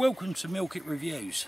Welcome to MilKit Reviews.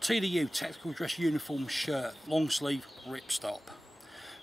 TDU, Tactical Dress Uniform Shirt, long sleeve, ripstop.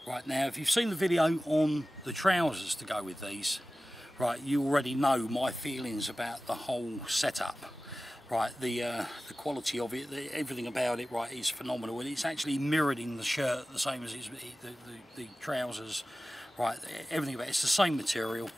Right now, if you've seen the video on the trousers to go with these, right, you already know my feelings about the whole setup. Right, the uh, the quality of it, the, everything about it, right, is phenomenal, and it's actually mirrored in the shirt the same as the, the, the, the trousers. Right, everything about it, it's the same material.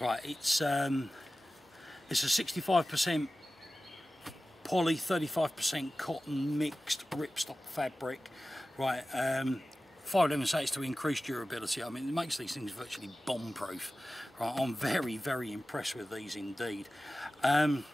Right, it's um, it's a 65% poly, 35% cotton mixed ripstop fabric. Right, um, 511 say it's to increase durability. I mean, it makes these things virtually bomb-proof. Right, I'm very, very impressed with these indeed. Um,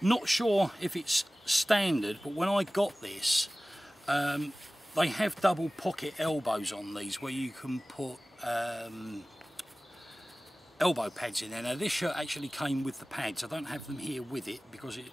not sure if it's standard, but when I got this, um, they have double pocket elbows on these where you can put um, elbow pads in there. Now this shirt actually came with the pads. I don't have them here with it because it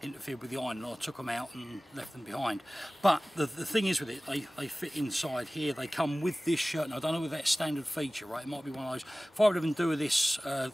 interfered with the iron and I took them out and left them behind. But the, the thing is with it, they, they fit inside here. They come with this shirt and I don't know if that's standard feature, right? It might be one of those. If I would even do this uh,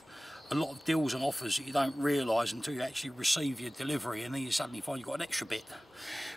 a lot of deals and offers that you don't realise until you actually receive your delivery and then you suddenly find you've got an extra bit.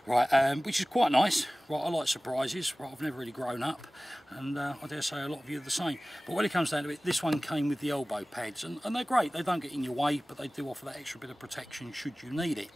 Right um, which is quite nice. Right I like surprises. Right I've never really grown up and uh, I dare say a lot of you are the same. But when it comes down to it this one came with the elbow pads and, and they're great. They don't get in your way but they do offer that extra bit of protection should you need it.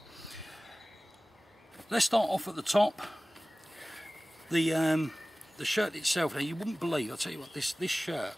Let's start off at the top. The um, the shirt itself now you wouldn't believe I'll tell you what this this shirt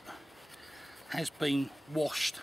has been washed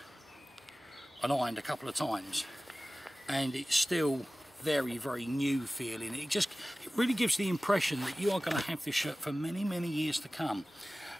and ironed a couple of times and it's still very very new feeling. It just it really gives the impression that you are going to have this shirt for many many years to come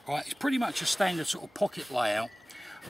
right? It's pretty much a standard sort of pocket layout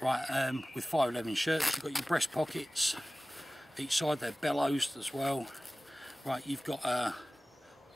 right um, with 511 shirts. You've got your breast pockets each side they're bellows as well right? You've got uh,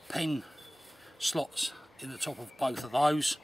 pen slots in the top of both of those.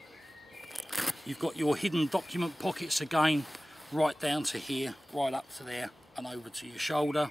You've got your hidden document pockets again right down to here, right up to there and over to your shoulder.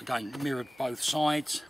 Again, mirrored both sides.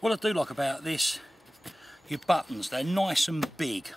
What I do like about this, your buttons, they're nice and big.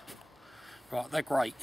Right, they're great.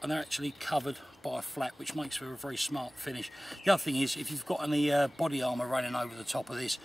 And they're actually covered by a flap, which makes for a very smart finish. The other thing is, if you've got any uh, body armour running over the top of this,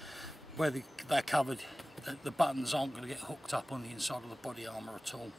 where they're covered, the, the buttons aren't going to get hooked up on the inside of the body armour at all.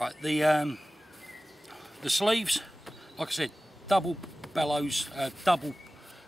Right, the um, the sleeves, like I said, double bellows, uh, double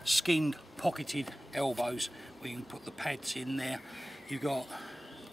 skinned pocketed elbows where you can put the pads in there. You've got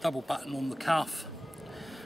double button on the cuff,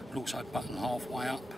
but also button halfway up.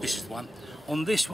This is the one. On this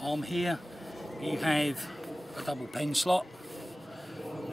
arm here, you have a double pen slot.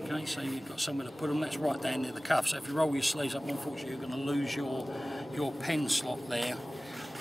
Okay, so you've got somewhere to put them. That's right down near the cuff. So if you roll your sleeves up, unfortunately, you're going to lose your your pen slot there.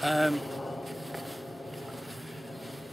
Um,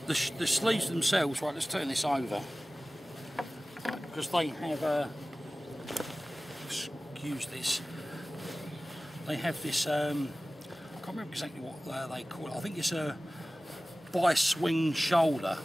the, the sleeves themselves, right, let's turn this over. Because they have a, excuse this, they have this, um, I can't remember exactly what uh, they call it, I think it's a bi-swing shoulder.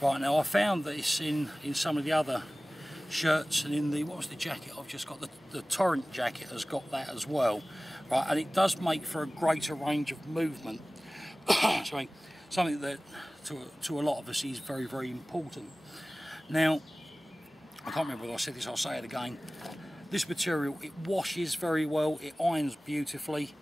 Right, now I found this in, in some of the other shirts and in the, what was the jacket I've just got, the, the Torrent jacket has got that as well. Right, and it does make for a greater range of movement. Sorry, something that to, to a lot of us is very, very important. Now, I can't remember whether I said this, I'll say it again. This material, it washes very well, it irons beautifully,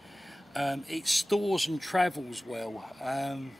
um, it stores and travels well. Um,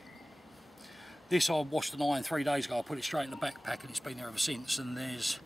this I washed and ironed three days ago, I put it straight in the backpack and it's been there ever since and there's,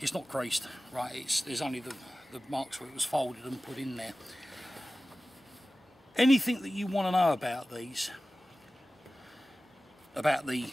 it's not creased, right, it's, there's only the, the marks where it was folded and put in there. Anything that you want to know about these, about the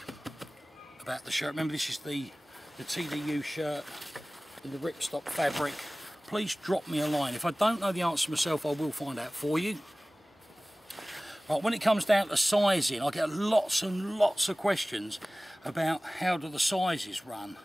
about the shirt. Remember this is the, the TDU shirt in the ripstop fabric. Please drop me a line. If I don't know the answer myself, I will find out for you. Right, when it comes down to sizing, I get lots and lots of questions about how do the sizes run.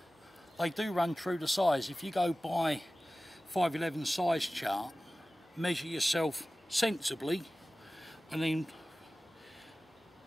They do run true to size. If you go by 511 size chart, measure yourself sensibly, and then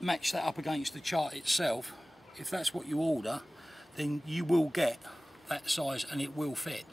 match that up against the chart itself, if that's what you order, then you will get that size and it will fit.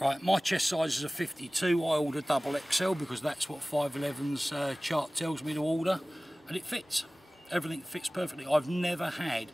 Right, my chest size is a 52, I order double XL because that's what 511's uh, chart tells me to order and it fits. Everything fits perfectly. I've never had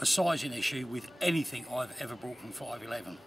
a sizing issue with anything I've ever brought from 511.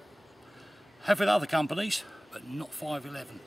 Have with other companies, but not 511.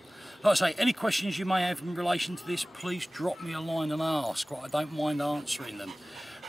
Like I say, any questions you may have in relation to this, please drop me a line and ask. Right, I don't mind answering them.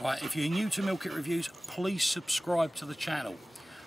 Right, if you're new to MilKit Reviews, please subscribe to the channel.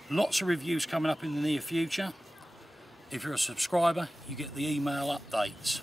Lots of reviews coming up in the near future. If you're a subscriber, you get the email updates.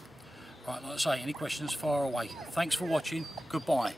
Right, like I say, any questions, fire away. Thanks for watching. Goodbye.